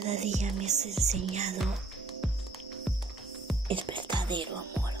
cada día me has enseñado el verdadero amor.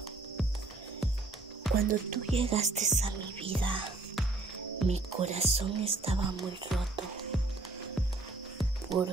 Cuando tú llegaste a mi vida, mi corazón estaba muy roto por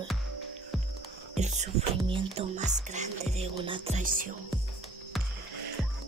el sufrimiento más grande de una traición.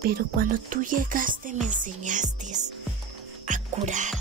Pero cuando tú llegaste me enseñaste a curar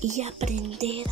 y aprender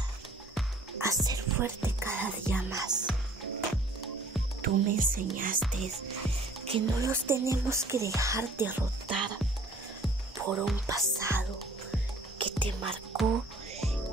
a ser fuerte cada día más. Tú me enseñaste que no nos tenemos que dejar derrotar por un pasado que te marcó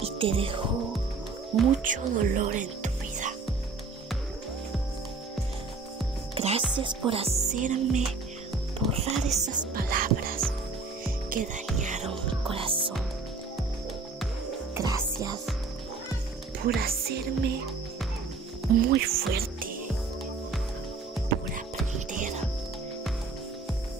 y te dejó mucho dolor en tu vida. Gracias por hacerme borrar esas palabras que dañaron mi corazón. Gracias por hacerme muy fuerte,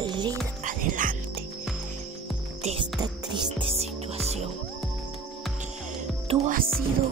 salir adelante de esta triste situación. Tú has sido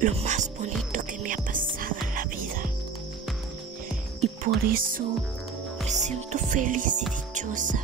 lo más bonito que me ha pasado en la vida y por eso me siento feliz y dichosa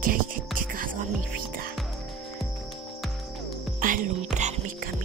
que haya llegado a mi vida a alumbrar mi camino,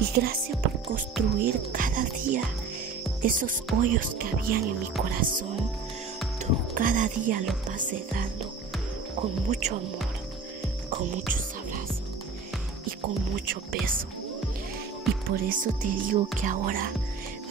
Y gracias por construir cada día esos hoyos que habían en mi corazón, tú cada día lo vas dando con mucho amor, con muchos abrazos y con mucho peso. Y por eso te digo que ahora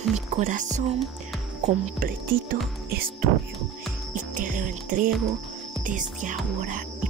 mi corazón completito es tuyo y te lo entrego desde ahora y